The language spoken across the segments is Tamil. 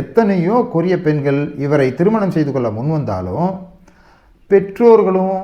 எத்தனையோ கொரிய பெண்கள் இவரை திருமணம் செய்து கொள்ள முன்வந்தாலும் பெற்றோர்களும்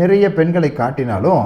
நிறைய பெண்களை காட்டினாலும்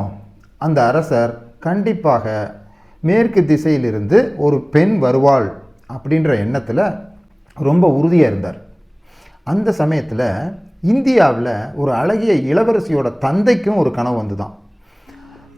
அந்த அரசர் கண்டிப்பாக மேற்கு திசையிலிருந்து ஒரு பெண் வருவாள் அப்படின்ற எண்ணத்தில் ரொம்ப உறுதியாக இருந்தார். அந்த சமயத்தில் இந்தியாவில் ஒரு அழகிய இளவரசியோட தந்தைக்கும் ஒரு கனவு வந்துதான்.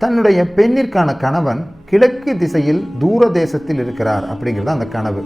தன்னுடைய பெண்ணிற்கான கணவன் கிழக்கு திசையில் தூர தேசத்தில் இருக்கிறார் அப்படிங்கிறது அந்த கனவு.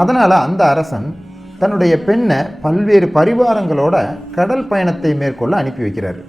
அதனால் அந்த அரசன் தன்னுடைய பெண்ணை பல்வேறு பரிவாரங்களோட கடல் பயணத்தை மேற்கொள்ள அனுப்பி வைக்கிறார்.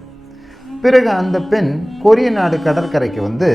பிறகு அந்த பெண் கொரிய நாடு கடற்கரைக்கு வந்து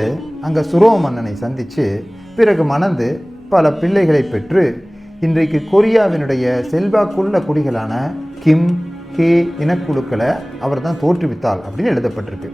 அங்கே சுரோ மன்னனை சந்தித்து பிறகு மணந்து பல பிள்ளைகளை பெற்று இன்றைக்கு கொரியாவினுடைய செல்வாக்குள்ள குடிகளான கிம் கே இனக்குழுக்களை அவர் தான் தோற்றுவித்தாள் அப்படின்னு எழுதப்பட்டிருக்கு.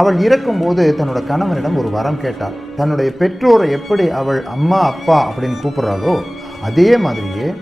அவள் இறக்கும்போது தன்னோட கணவனிடம் ஒரு வரம் கேட்டாள். தன்னுடைய பெற்றோரை எப்படி அவள் அம்மா அப்பா அப்படின்னு கூப்பிட்றாளோ அதே மாதிரியே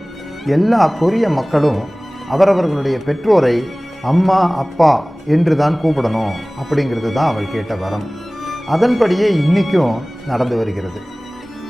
எல்லா கொரிய மக்களும் அவரவர்களுடைய பெற்றோரை அம்மா அப்பா என்று தான் கூப்பிடணும் அப்படிங்கிறது தான் அவள் கேட்ட வரம். அதன்படியே இன்றைக்கும் நடந்து வருகிறது.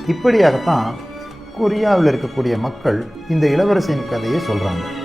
இப்படியாகத்தான் கொரியாவில் இருக்கக்கூடிய மக்கள் இந்த இளவரசியின் கதையை சொல்கிறாங்க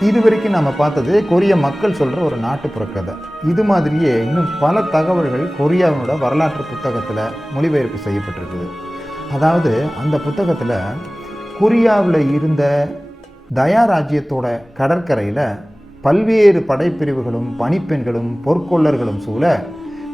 இது வரைக்கும் நம்ம பார்த்தது கொரிய மக்கள் சொல்கிற ஒரு நாட்டுப்புற கதை. இது மாதிரியே இன்னும் பல தகவல்கள் கொரியாவோட வரலாற்று புத்தகத்தில் மொழிபெயர்ப்பு செய்யப்பட்டிருக்குது. அதாவது அந்த புத்தகத்தில் கொரியாவில் இருந்த தயா ராஜ்யத்தோட கடற்கரையில் பல்வேறு படைப்பிரிவுகளும் பணிப்பெண்களும் பொற்கொள்ளர்களும் சூழ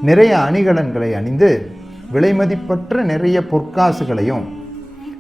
நிறைய அணிகலன்களை அணிந்து விலைமதிப்பற்ற நிறைய பொற்காசுகளையும்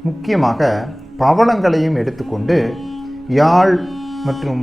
முக்கியமாக பவளங்களையும் எடுத்துக்கொண்டு யாழ் மற்றும்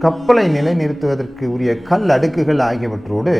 கப்பலை நிலைநிறுத்துவதற்கு உரிய கல் அடுக்குகள் ஆகியவற்றோடு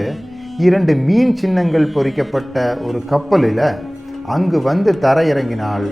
இரண்டு மீன் சின்னங்கள் பொறிக்கப்பட்ட ஒரு கப்பலில் அங்கு வந்து தரையிறங்கினாள்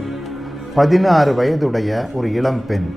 பதினாறு வயதுடைய ஒரு இளம்பெண்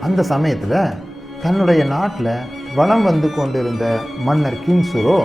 அந்த சமயத்தில் தன்னுடைய நாட்டில் வளம் வந்து கொண்டிருந்த மன்னர் கிம்சுரோ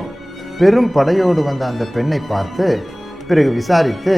பெரும் படையோடு வந்த அந்த பெண்ணை பார்த்து பிறகு விசாரித்து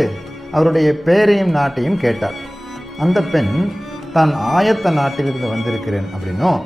அவருடைய பெயரையும் நாட்டையும் கேட்டார். அந்த பெண் தான் ஆயத்த நாட்டிலிருந்து வந்திருக்கிறேன் அப்படின்னும்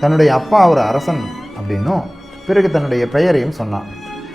தன்னுடைய அப்பா ஒரு அரசன் அப்படின்னும் பிறகு தன்னுடைய பெயரையும் சொன்னான்.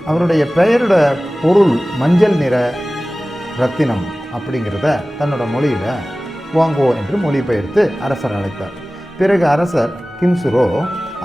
அவருடைய பெயரோட பொருள் மஞ்சள் நிற ரத்தினம் அப்படிங்கிறத தன்னோட மொழியில் வாங்கோ என்று மொழிபெயர்த்து அரசர் அழைத்தார். பிறகு அரசர் கிம்சுரோ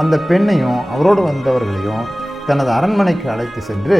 அந்த பெண்ணையும் அவரோடு வந்தவர்களையும் தனது அரண்மனைக்கு அழைத்து சென்று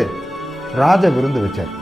ராஜ விருந்து வச்சார்.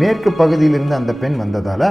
மேற்கு பகுதியிலிருந்து அந்த பெண் வந்ததால்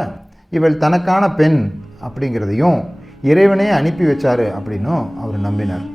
இவள் தனக்கான பெண் அப்படிங்கிறதையும் இறைவனே அனுப்பி வச்சாரு அப்படின்னும் அவர் நம்பினார்.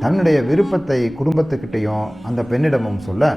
தன்னுடைய விருப்பத்தை குடும்பத்துக்கிட்டேயும் அந்த பெண்ணிடமும் சொல்ல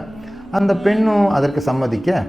அந்த பெண்ணும் அதற்கு சம்மதிக்க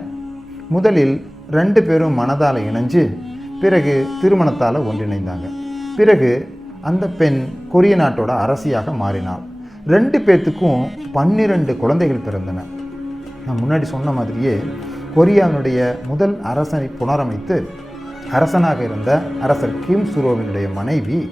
முதலில் ரெண்டு பேரும் மனதால் இணைஞ்சு பிறகு திருமணத்தால் ஒன்றிணைந்தாங்க. பிறகு அந்த பெண் கொரிய நாட்டோட அரசியாக மாறினாள். ரெண்டு பேர்த்துக்கும் பன்னிரண்டு குழந்தைகள் பிறந்தன. நான் முன்னாடி சொன்ன மாதிரியே கொரியாவினுடைய முதல் அரசனை புனரமைத்து அரசனாக இருந்த அரசர் கிம் சுரோவினுடைய மனைவி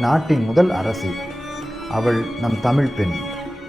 நாட்டின் முதல் அரசி. அவள் நம் தமிழ் பெண்.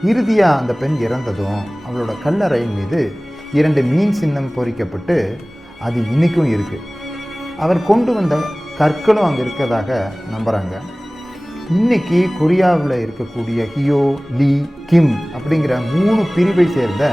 இறுதியாக அந்த பெண் இறந்ததும் அவளோட கல்லறையின் மீது இரண்டு மீன் சின்னம் பொறிக்கப்பட்டு அது இன்றைக்கும் இருக்குது அவர் கொண்டு வந்த கற்களும் அங்கே இருக்கிறதாக நம்புகிறாங்க இன்னைக்கு கொரியாவில் இருக்கக்கூடிய ஹியோ லீ கிம் அப்படிங்கிற மூணு பிரிவை சேர்ந்த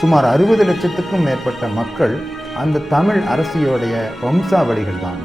சுமார் அறுபது லட்சத்துக்கும் மேற்பட்ட மக்கள் அந்த தமிழ் அரசியோடைய வம்சாவளிகள் தான்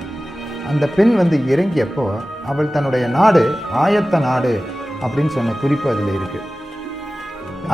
அந்த பெண் வந்து இறங்கியப்போ அவள் தன்னுடைய நாடு ஆயத்த நாடு அப்படின்னு சொன்ன குறிப்பு அதில் இருக்குது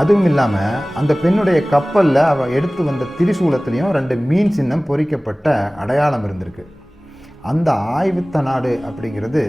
அதுவும் இல்லாமல் அந்த பெண்ணுடைய கப்பலில் அவள் எடுத்து வந்த திரிசூலத்துலேயும் ரெண்டு மீன் சின்னம் பொறிக்கப்பட்ட அடையாளம் இருந்திருக்கு. அந்த ஆய்வுத்த நாடு அப்படிங்கிறது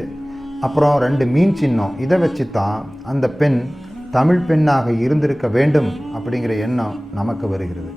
அப்புறம் ரெண்டு மீன் சின்னம் இதை வச்சு தான் அந்த பெண் தமிழ் பெண்ணாக இருந்திருக்க வேண்டும் அப்படிங்கிற எண்ணம் நமக்கு வருகிறது.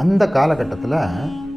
அந்த காலகட்டத்தில்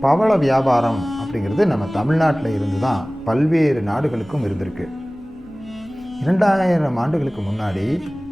பவள வியாபாரம் அப்படிங்கிறது நம்ம தமிழ்நாட்டில் இருந்து தான் பல்வேறு நாடுகளுக்கும் இருந்திருக்கு. இரண்டாயிரம் ஆண்டுகளுக்கு முன்னாடி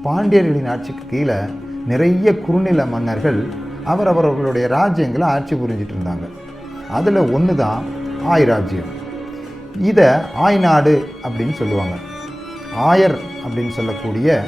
பாண்டியர்களின் ஆட்சிக்கு கீழே நிறைய குறுநில மன்னர்கள் அவரவர்களுடைய ராஜ்யங்களை ஆட்சி புரிஞ்சிட்டு இருந்தாங்க. அதில் ஒன்று தான் ஆய் ராஜ்யம் இதை ஆய்நாடு அப்படின்னு சொல்லுவாங்க. ஆயர் அப்படின்னு சொல்லக்கூடிய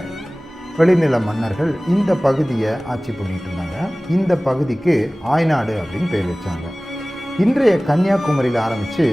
வெளிநில மன்னர்கள் இந்த பகுதியை ஆட்சி பண்ணிட்டு இருந்தாங்க. இந்த பகுதிக்கு ஆய்நாடு அப்படின்னு பேர் வச்சாங்க. இன்றைய கன்னியாகுமரியில் ஆரம்பித்து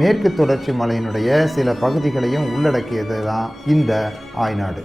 மேற்கு தொடர்ச்சி மலையினுடைய சில பகுதிகளையும் உள்ளடக்கியது தான் இந்த ஆய்நாடு.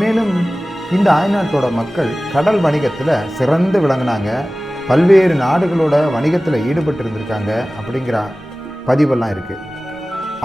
மேலும் இந்த ஆய்நாட்டோட மக்கள் கடல் வணிகத்தில் சிறந்து விளங்கினாங்க. பல்வேறு நாடுகளோட வணிகத்தில் ஈடுபட்டு இருந்திருக்காங்க அப்படிங்கிற பதிவெல்லாம் இருக்குது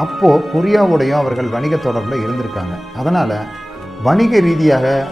அப்போது கொரியாவோடையும் அவர்கள் வணிக தொடர்பில் இருந்திருக்காங்க. அதனால் வணிக ரீதியாக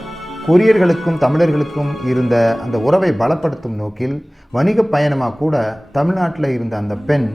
கொரியர்களுக்கும் தமிழர்களுக்கும் இருந்த அந்த உறவை பலப்படுத்தும் நோக்கில் வணிக பயணமாக கூட தமிழ்நாட்டில் இருந்த அந்த பெண்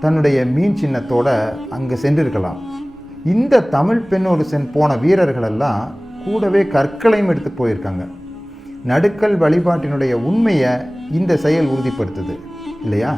தன்னுடைய மீன் சின்னத்தோட அங்கே சென்றிருக்கலாம். இந்த தமிழ் பெண்ணோடு சென் போன வீரர்களெல்லாம் கூடவே கற்களையும் எடுத்து போயிருக்காங்க. நடுக்கல் வழிபாட்டினுடைய உண்மையை இந்த செயல் உறுதிப்படுத்துது இல்லையா?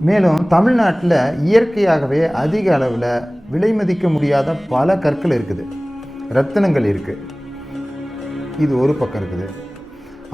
மேலும் தமிழ்நாட்டில் இயற்கையாகவே அதிக அளவில் விலை மதிக்க முடியாத பல கற்கள் இருக்குது. ரத்தினங்கள் இருக்குது இது ஒரு பக்கம் இருக்குது.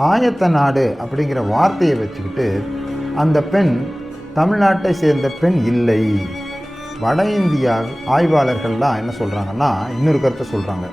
ஆயத்த நாடு அப்படிங்கிற வார்த்தையை வச்சுக்கிட்டு அந்த பெண் தமிழ்நாட்டை சேர்ந்த பெண் இல்லை. வட இந்தியா ஆய்வாளர்கள்லாம் என்ன சொல்கிறாங்கன்னா இன்னொரு கருத்தை சொல்கிறாங்க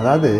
அதாவது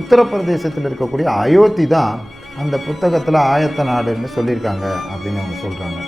உத்தரப்பிரதேசத்தில் இருக்கக்கூடிய அயோத்தி தான் அந்த புத்தகத்தில் ஆயத்த நாடுன்னு சொல்லியிருக்காங்க அப்படின்னு அவங்க சொல்கிறாங்க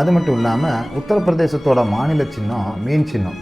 அது மட்டும் இல்லாமல் உத்தரப்பிரதேசத்தோட மாநில சின்னம் மீன் சின்னம்.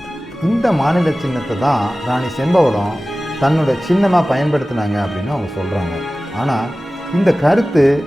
இந்த மாநில சின்னத்தை தான் ராணி செம்பவடம் தன்னோட சின்னமாக பயன்படுத்தினாங்க அப்படின்னு அவங்க சொல்கிறாங்க ஆனால் இந்த கருத்து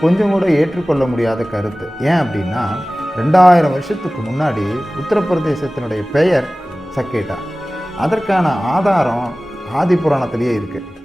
கொஞ்சம் கூட ஏற்றுக்கொள்ள முடியாத கருத்து. ஏன் அப்படின்னா ரெண்டாயிரம் வருஷத்துக்கு முன்னாடி உத்தரப்பிரதேசத்தினுடைய பெயர் சக்கேட்டா அதற்கான ஆதாரம் ஆதி புராணத்திலேயே இருக்குது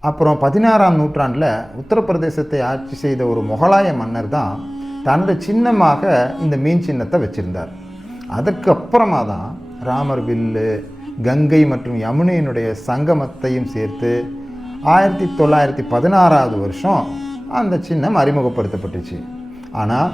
அப்புறம் பதினாறாம் நூற்றாண்டில் உத்தரப்பிரதேசத்தை ஆட்சி செய்த ஒரு முகலாய மன்னர் தான் தனது சின்னமாக இந்த மீன் சின்னத்தை வச்சுருந்தார். அதற்கப்புறமா தான் ராமர் வில்லு கங்கை மற்றும் யமுனையினுடைய சங்கமத்தையும் சேர்த்து ஆயிரத்தி தொள்ளாயிரத்தி பதினாறாவது வருஷம் அந்த சின்னம் அறிமுகப்படுத்தப்பட்டுச்சு. ஆனால்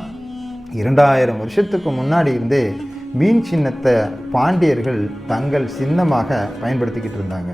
இரண்டாயிரம் வருஷத்துக்கு முன்னாடி இருந்தே மீன் சின்னத்தை பாண்டியர்கள் தங்கள் சின்னமாக பயன்படுத்திக்கிட்டு இருந்தாங்க.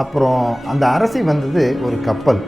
அப்புறம் அந்த அரசி வந்தது ஒரு கப்பல்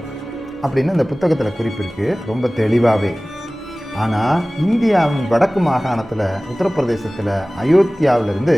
அப்படின்னு அந்த புத்தகத்தில் குறிப்பிருக்கு. ரொம்ப தெளிவாகவே ஆனால் இந்தியாவின் வடக்கு மாகாணத்தில் உத்தரப்பிரதேசத்தில் அயோத்தியாவிலிருந்து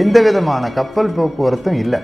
எந்த விதமான கப்பல் போக்குவரத்தும் இல்லை.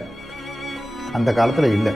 அந்த காலத்தில் இல்லை.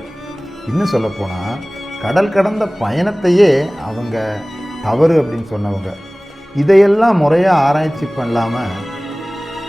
இன்னும் சொல்லப்போனால் கடல் கடந்த பயணத்தையே அவங்க தவறு அப்படின்னு சொன்னவங்க. இதையெல்லாம் முறையாக ஆராய்ச்சி பண்ணலாமல்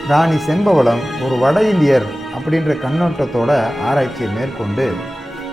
ராணி செம்பவளம் ஒரு வட இந்தியர் அப்படின்ற கண்ணோட்டத்தோட ஆராய்ச்சியை மேற்கொண்டு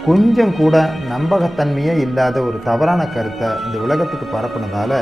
கொஞ்சம் கூட நம்பகத்தன்மையே இல்லாத ஒரு தவறான கருத்தை இந்த உலகத்துக்கு பரப்புனதால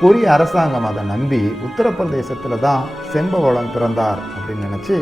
கொரிய அரசாங்கம் அதை நம்பி உத்தரப்பிரதேசத்தில் தான் செம்பவளம் பிறந்தார் அப்படின்னு நினச்சி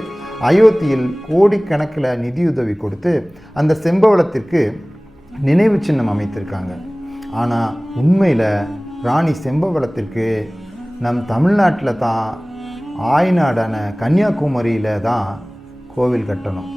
அயோத்தியில் கோடிக்கணக்கில் நிதியுதவி கொடுத்து அந்த செம்பவளத்திற்கு நினைவு சின்னம் அமைத்திருக்காங்க. ஆனால் உண்மையில் ராணி செம்பவளத்திற்கு நம் தமிழ்நாட்டில் தான் ஆய்நாடான கன்னியாகுமரியில் தான் கோவில் கட்டணும்.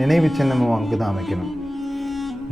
நினைவு சின்னமும் அங்கு தான் அமைக்கணும்.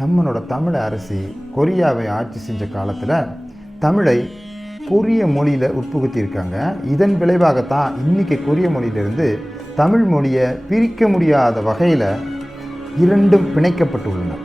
நம்மளோட தமிழ் அரசி கொரியாவை ஆட்சி செஞ்ச காலத்தில் தமிழை கொரிய மொழியில் உட்புகுத்தியிருக்காங்க. இதன் விளைவாகத்தான் இன்றைக்கி கொரிய மொழியிலிருந்து தமிழ் மொழியை பிரிக்க முடியாத வகையில் இரண்டும் பிணைக்கப்பட்டுள்ளன.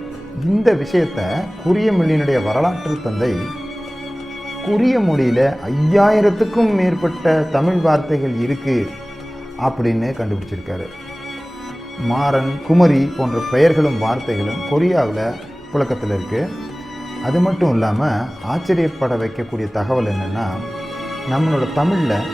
இந்த விஷயத்தை கொரிய மொழியினுடைய வரலாற்று தந்தை கொரிய மொழியில் ஐயாயிரத்துக்கும் மேற்பட்ட தமிழ் வார்த்தைகள் இருக்குது அப்படின்னு கண்டுபிடிச்சிருக்காரு. மாறன் குமரி போன்ற பெயர்களும் வார்த்தைகளும் கொரியாவில் புழக்கத்தில் இருக்குது அது மட்டும் இல்லாமல் ஆச்சரியப்பட வைக்கக்கூடிய தகவல் என்னென்னா நம்மளோட தமிழில்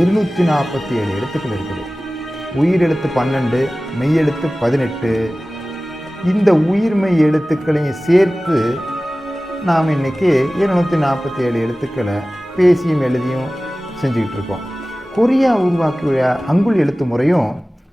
இருநூற்றி நாற்பத்தி ஏழு எழுத்துக்கள் இருக்குது. உயிர் எழுத்து பன்னெண்டு மெய்யெழுத்து பதினெட்டு. இந்த உயிர்மை எழுத்துக்களையும் சேர்த்து நாம் இன்றைக்கி இருநூற்றி நாற்பத்தி ஏழு எழுத்துக்களை பேசியும் எழுதியும் செஞ்சுக்கிட்டு இருக்கோம். கொரியா உருவாக்கிய அங்குள் எழுத்து முறையும்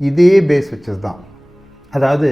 இதே பேஸ் வச்சது தான் அதாவது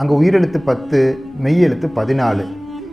அங்கே உயிரெழுத்து பத்து மெய்யெழுத்து பதினாலு.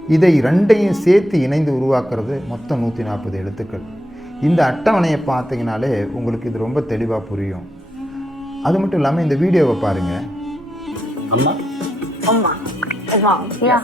இதை ரெண்டையும் சேர்த்து இணைந்து உருவாக்குறது மொத்தம் நூற்றி நாற்பது எழுத்துக்கள். இந்த அட்டவணையை பார்த்தீங்கனாலே உங்களுக்கு இது ரொம்ப தெளிவாக புரியும். அது மட்டும் இல்லாமல் இந்த வீடியோவை பாருங்கள் அம்மா? அம்மா. அம்மா. Yeah.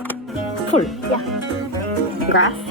Full yeah. Cross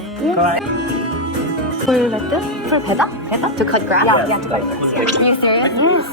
pull like this? Pull peda? Peda? To cut grass? Yeah, yeah, to cut grass. Are you serious? Yes.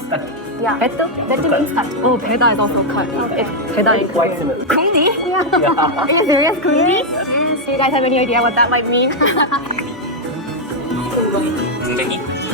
Yeah. Beto? Beto means cut. Oh, peda is also cut. It's peda in Korean. Kundi? Yeah. Are you serious? Kundi? Yes. Do you guys have any idea what that might mean?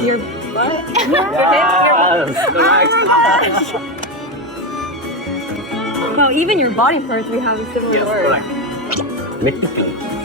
Your butt? Yes. Yes. Oh my gosh. Wow, even your body parts we have similar yes, words. Right. Rectitude.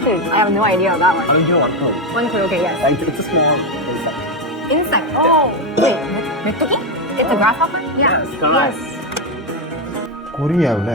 Metrical. I have no idea that one. Do you want to? One clue, okay, yes. Right, it's a small insect. Insect. Oh, wait. Metuki? It's a grasshopper? Yeah. Yes, correct. கொரியாவில்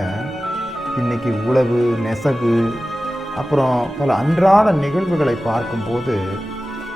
இன்னைக்கு உழவு நெசவு அப்புறம் பல அன்றாட நிகழ்வுகளை பார்க்கும்போது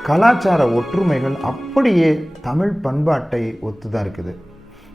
கலாச்சார ஒற்றுமைகள் அப்படியே தமிழ் பண்பாட்டை ஒத்துதான் இருக்குது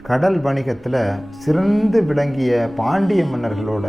கடல் வணிகத்தில் சிறந்து விளங்கிய பாண்டிய மன்னர்களோட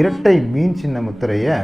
இரட்டை மீன் சின்ன முத்திரையை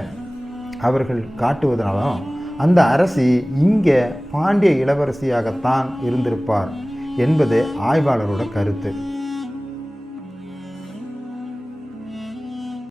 அவர்கள் காட்டுவதனாலும் அந்த அரசி இங்கே பாண்டிய இளவரசியாகத்தான் இருந்திருப்பார் என்பது ஆய்வாளரோட கருத்து.